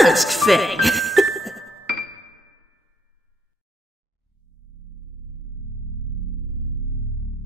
DuskFang.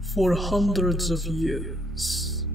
For hundreds of years,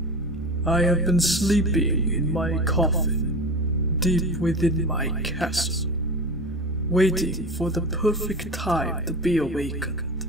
I have been sleeping in my coffin, deep within my castle, waiting for the perfect time to be awakened.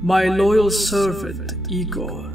My loyal servant, Igor,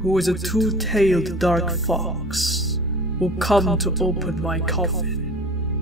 who is a two tailed dark fox, will come to open my coffin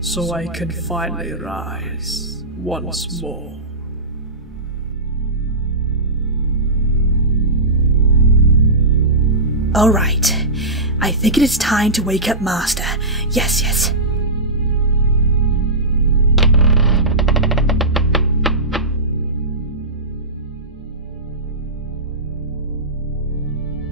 so I can finally rise once more. All right. I think it is time to wake up Master. Yes, yes.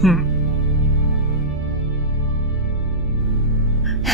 Hmm.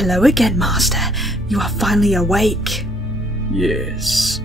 Hello again, Master. You are finally awake. Yes,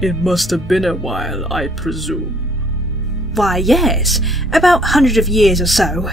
it must have been a while, I presume. Why, yes, about hundred of years or so.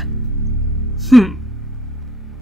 Hmm.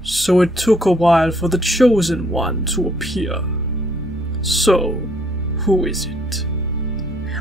So it took a while for the Chosen One to appear. So, who is it?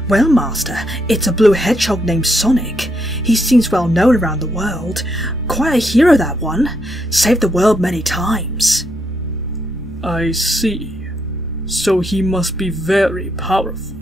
Well, Master, it's a blue hedgehog named Sonic. He seems well known around the world. Quite a hero, that one. Saved the world many times. I see. So he must be very powerful.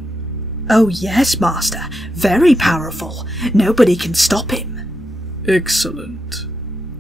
Oh, yes, Master. Very powerful. Nobody can stop him. Excellent.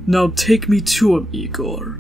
Now take me to him, Igor.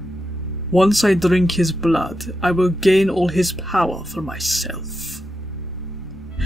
Once I drink his blood, I will gain all his power for myself.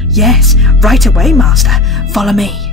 Yes, right away, Master. Follow me.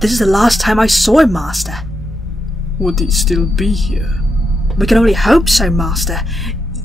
This is the last time I saw him, Master. Would he still be here? We can only hope so, Master.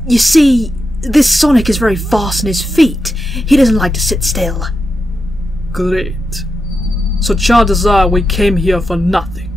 You see, this Sonic is very fast on his feet. He doesn't like to sit still. Great. So chances are we came here for nothing.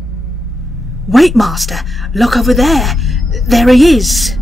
Wait, Master. Look over there. There he is.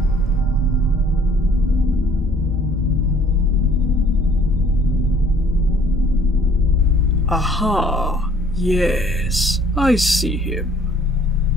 Aha. Yes, I see him.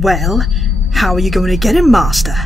Well, how are you going to get him, Master?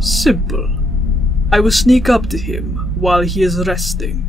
Simple. I will sneak up to him while he is resting.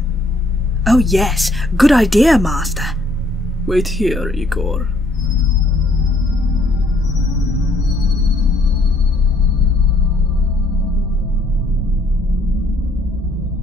Oh, yes. Good idea, Master. Wait here, Igor.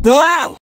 Wow!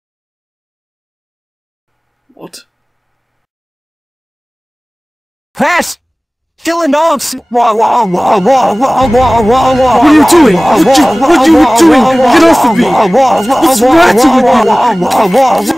Wah, wah, wah. What are you doing? What you- what are you doing? Get off of me! What's matter with you?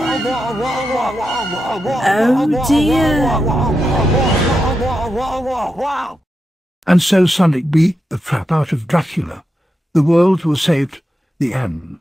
Oh, dear. And so Sonic beat the crap out of Dracula. The world was saved. The end.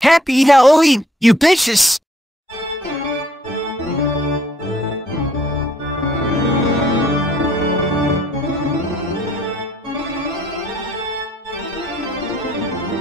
Happy Halloween, you bitches!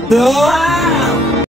Ah!